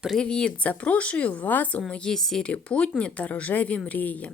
Привіт! Запрошую вас у мої сірі будні та рожеві мрії.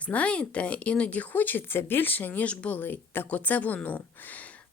Знаєте, іноді хочеться більше, ніж болить. Так оце воно.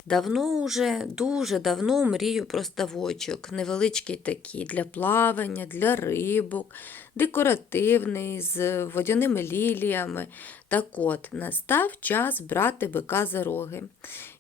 Давно уже, дуже давно мрію про ставочок, невеличкий такий для плавання, для рибок, декоративний, з водяними ліліями. Так от, настав час брати бика за роги.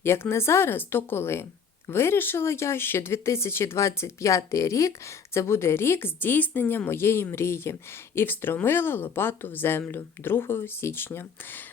Як не зараз, то коли? Вирішила я, що 2025 рік це буде рік здійснення моєї мрії, і встромила лопату в землю 2 січня.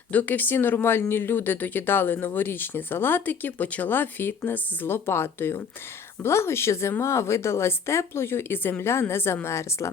Доки всі нормальні люди доїдали новорічні салатики, почала фітнес з лопатою. Благо, що зима видалась теплою і земля не замерзла.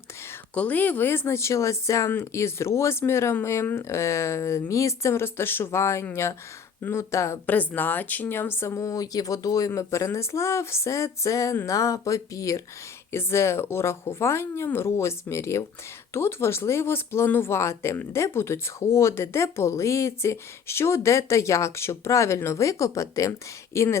Коли визначилася із розмірами, е, місцем розташування, ну та призначенням самої водойми перенесла все це на папір із урахуванням розмірів. Тут важливо спланувати, де будуть сходи, де полиці, що, де та як, щоб правильно викопати і не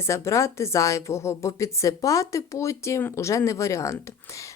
забрати зайвого, бо підсипати потім уже не варіант.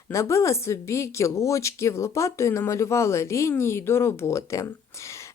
Набила собі кілочків, лопатою намалювала лінії до роботи.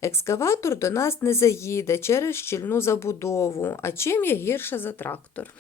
Екскаватор до нас не заїде через щільну забудову, а чим я гірша за трактор.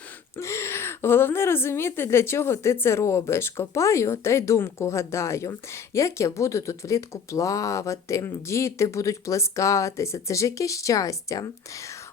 Головне розуміти, для чого ти це робиш. Копаю та й думку гадаю, як я буду тут влітку плавати, діти будуть плескатися, це ж яке щастя.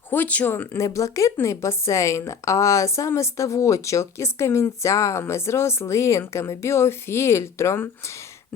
Хочу не блакитний басейн, а саме ставочок із камінцями, з рослинками, біофільтром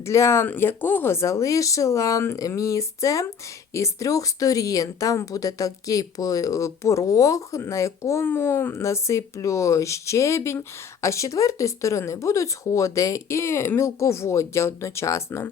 для якого залишила місце із трьох сторін. Там буде такий порог, на якому насиплю щебінь, а з четвертої сторони будуть сходи і мілководдя одночасно.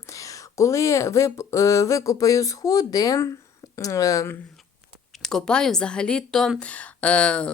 Коли е, викопаю сходи, е, копаю взагалі-то е,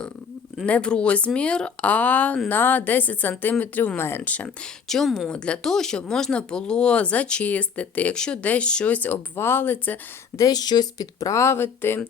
не в розмір, а на 10 см менше. Чому? Для того, щоб можна було зачистити, якщо десь щось обвалиться, десь щось підправити.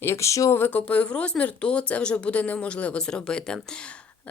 Якщо викопаю в розмір, то це вже буде неможливо зробити.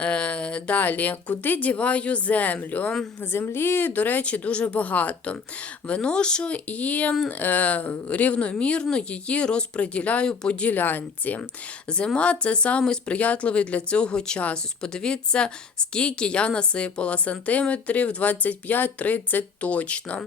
Е, далі, куди діваю землю? Землі, до речі, дуже багато. Виношу і е, рівномірно її розподіляю по ділянці. Зима це самий сприятливий для цього часу. Подивіться, скільки я насипала, сантиметрів 25-30 точно.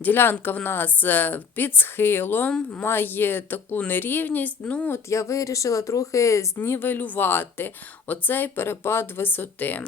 Ділянка в нас е, під схилом, має таку нерівність. Ну, от Я вирішила трохи знівелювати оцей перепад висоти.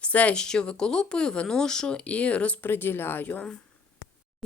Все, що виколупую, виношу і розподіляю.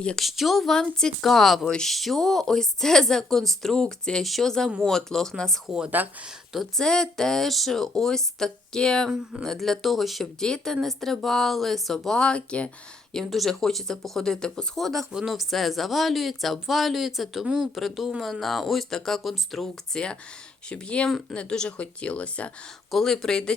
Якщо вам цікаво, що ось це за конструкція, що за мотлох на сходах, то це теж ось таке для того, щоб діти не стрибали, собаки. Їм дуже хочеться походити по сходах, воно все завалюється, обвалюється, тому придумана ось така конструкція, щоб їм не дуже хотілося. Коли прийде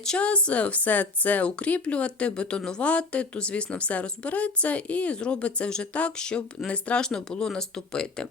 час, все це укріплювати, бетонувати, то, звісно, все розбереться і зробиться вже так, щоб не страшно було наступити.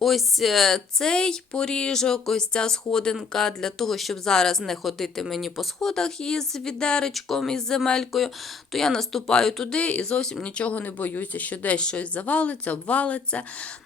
Ось е, цей поріжок, ось ця сходинка, для того, щоб зараз не ходити мені по сходах із відеречком, із земелькою, то я наступаю туди і зовсім нічого не боюся, що десь щось завалиться, обвалиться.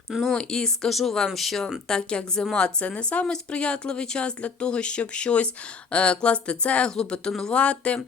Ну і скажу вам, що так як зима це не самий сприятливий час для того, щоб щось е, класти цеглу, бетонувати,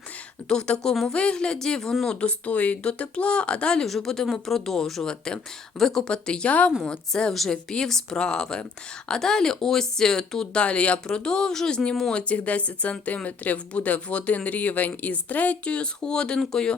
то в такому вигляді воно достоїть до тепла, а далі вже будемо продовжувати. Викопати яму це вже пів справи. А далі, ось е, тут далі я продовжу, зніму цих 10 см, буде в один рівень із третьою сходинкою.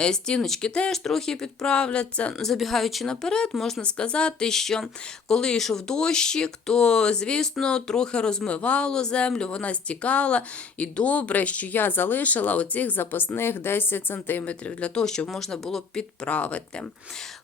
Е, стіночки теж трохи підправляться. Забігаючи наперед, можна сказати, що коли йшов дощик, то, звісно, трохи розмивало землю, вона стікала. І добре, що я залишила оцих запасних 10 см для того, щоб можна було підправити.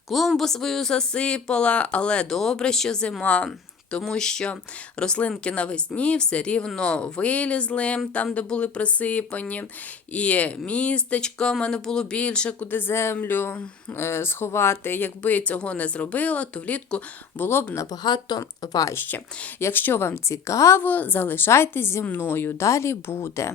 Клумбу свою засипала, але добре, що зима тому що рослинки навесні все рівно вилізли там, де були присипані, і містечко в мене було більше, куди землю е, сховати. Якби цього не зробила, то влітку було б набагато важче. Якщо вам цікаво, залишайтесь зі мною, далі буде.